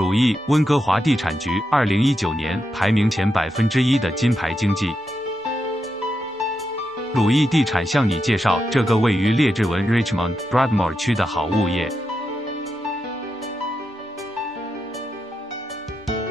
鲁艺温哥华地产局二零一九年排名前百分之一的金牌经济。鲁艺地产向你介绍这个位于列治文 Richmond Bradmore 区的好物业。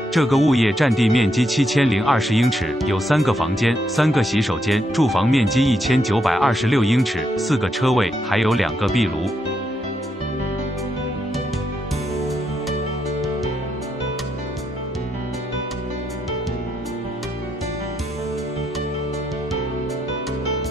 这个物业占地面积七千零二十英尺，有三个房间、三个洗手间，住房面积一千九百二十六英尺，四个车位，还有两个壁炉。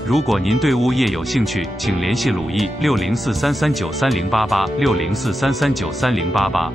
如果您对物业有兴趣，请联系鲁毅六零四三三九三零八八六零四三三九三零八八。